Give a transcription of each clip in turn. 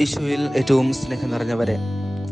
ഈശോയിൽ ഏറ്റവും സ്നേഹം നിറഞ്ഞവരെ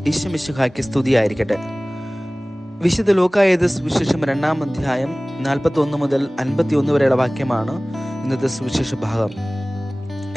ഈശമിശുഹായ്ക്ക് സ്തുതിയായിരിക്കട്ടെ. വിശുദ്ധ ലോകായത് സുവിശേഷം രണ്ടാം അധ്യായം നാൽപ്പത്തി ഒന്ന് മുതൽ അൻപത്തി ഒന്ന് വരെയുള്ള വാക്യമാണ് ഇന്നത്തെ സുവിശേഷ ഭാഗം.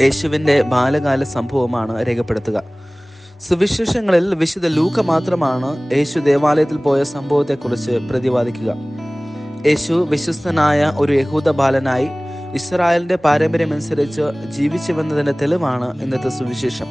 യേശുവിന്റെ ബാലകാല സംഭവമാണ് രേഖപ്പെടുത്തുക. സുവിശേഷങ്ങളിൽ വിശുദ്ധ ലൂക്ക മാത്രമാണ് യേശു ദേവാലയത്തിൽ പോയ സംഭവത്തെക്കുറിച്ച് പ്രതിപാദിക്കുക. യേശു വിശ്വസ്തനായ ഒരു യഹൂദ ബാലനായി ഇസ്രായേലിന്റെ പാരമ്പര്യമനുസരിച്ച് ജീവിച്ചു വന്നതിന്റെ തെളിവാണ് ഇന്നത്തെ സുവിശേഷം.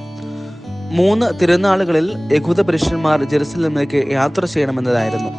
മൂന്ന് തിരുനാളുകളിൽ യഹൂദ പുരുഷന്മാർ ജെറുസലേമിലേക്ക് യാത്ര ചെയ്യണമെന്നതായിരുന്നു.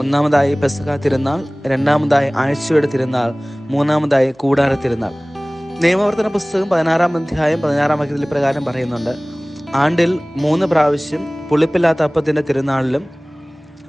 ഒന്നാമതായി പെസക തിരുനാൾ രണ്ടാമതായി ആഴ്ചയുടെ തിരുനാൾ മൂന്നാമതായി കൂടാര തിരുനാൾ. നിയമവർത്തന പുസ്തകം പതിനാറാം അധ്യായം പതിനാറാം വാക്യത്തിൽ പ്രകാരം പറയുന്നുണ്ട് ആണ്ടിൽ മൂന്ന് പ്രാവശ്യം പുളിപ്പില്ലാത്ത അപ്പത്തിന്റെ തിരുനാളിലും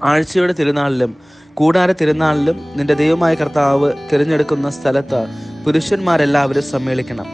ആഴ്ചയുടെ തിരുനാളിലും കൂടാര തിരുനാളിലും നിന്റെ ദൈവമായ കർത്താവ് തിരഞ്ഞെടുക്കുന്ന സ്ഥലത്ത് പുരുഷന്മാരെല്ലാവരും സമ്മേളിക്കണം.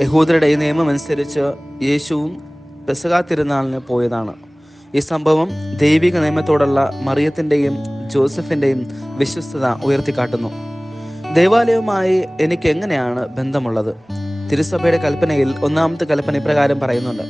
യഹൂദരുടെ ഈ നിയമം അനുസരിച്ച് യേശുവും പെസക തിരുനാളിന് പോയതാണ്. ഈ സംഭവം ദൈവിക നിയമത്തോടുള്ള മറിയത്തിന്റെയും ജോസഫിന്റെയും വിശ്വസ്തത ഉയർത്തിക്കാട്ടുന്നു. ദൈവാലയവുമായി എനിക്ക് എങ്ങനെയാണ് ബന്ധമുള്ളത്? തിരുസഭയുടെ കൽപ്പനയിൽ ഒന്നാമത്തെ കൽപ്പന ഇപ്രകാരം പറയുന്നുണ്ട്.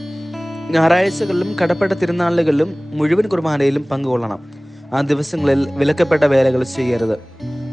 ഞായറാഴ്ചകളിലും കടപ്പെട്ട തിരുനാളുകളിലും മുഴുവൻ കുർബാനയിലും പങ്കുകൊള്ളണം. ആ ദിവസങ്ങളിൽ വിലക്കപ്പെട്ട വേലകൾ ചെയ്യരുത്.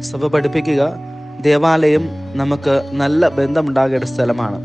സഭ പഠിപ്പിക്കുക ദേവാലയം നമുക്ക് നല്ല ബന്ധമുണ്ടാകേണ്ട സ്ഥലമാണ്.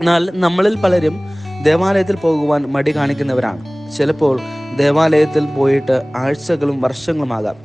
എന്നാൽ നമ്മളിൽ പലരും ദേവാലയത്തിൽ പോകുവാൻ മടി കാണിക്കുന്നവരാണ്. ചിലപ്പോൾ ദേവാലയത്തിൽ പോയിട്ട് ആഴ്ചകളും വർഷങ്ങളുമാകാം.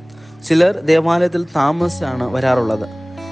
ചിലർ ദേവാലയത്തിൽ താമസിച്ചാണ് വരാറുള്ളത്.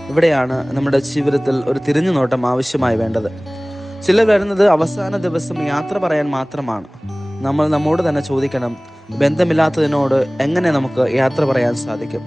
ഇവിടെയാണ് നമ്മുടെ ജീവിതത്തിൽ ഒരു തിരിഞ്ഞു നോട്ടം ആവശ്യമായി വേണ്ടത്. ചിലർ വരുന്നത് അവസാന ദിവസം യാത്ര പറയാൻ മാത്രമാണ്. നമ്മൾ നമ്മോട് തന്നെ ചോദിക്കണം ബന്ധമില്ലാത്തതിനോട് എങ്ങനെ നമുക്ക് യാത്ര പറയാൻ സാധിക്കും?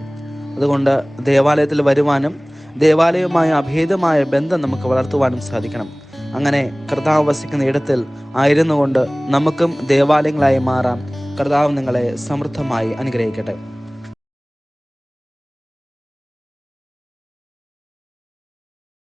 അതുകൊണ്ട് ദേവാലയത്തിൽ വരുവാനും ദേവാലയവുമായ അഭേദമായ ബന്ധം നമുക്ക് വളർത്തുവാനും സാധിക്കണം. അങ്ങനെ കർത്താവ് വസിക്കുന്ന ഇടത്തിൽ ആയിരുന്നുകൊണ്ട് നമുക്കും ദേവാലയങ്ങളായി മാറാം. കർത്താവ് നിങ്ങളെ സമൃദ്ധമായി അനുഗ്രഹിക്കട്ടെ.